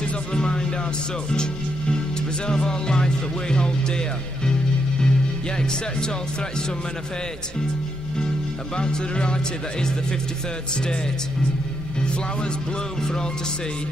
forces of the mind are such to preserve all life that we hold dear, yet accept all threats from men of hate, to the reality that is the 53rd state. Flowers bloom for all to see,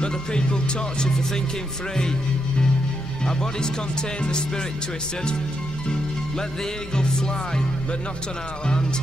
but the people tortured for thinking free. Our bodies contain the spirit twisted. Let the eagle fly, but not on our land.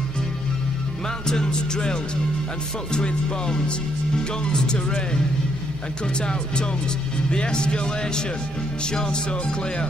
Mountains drilled and fucked with bombs, guns to rain and cut out tongues. The escalation shows so clear,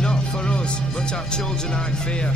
not for us, but our children I fear.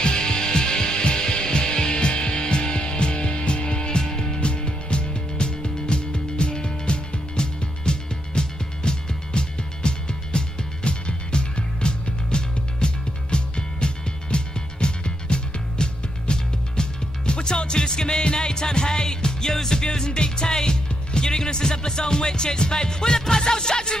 We're taught to discriminate and hate, use, abuse, and dictate. Your ignorance is a bliss on which it's fate. With a plus, those structures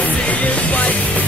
see you fight.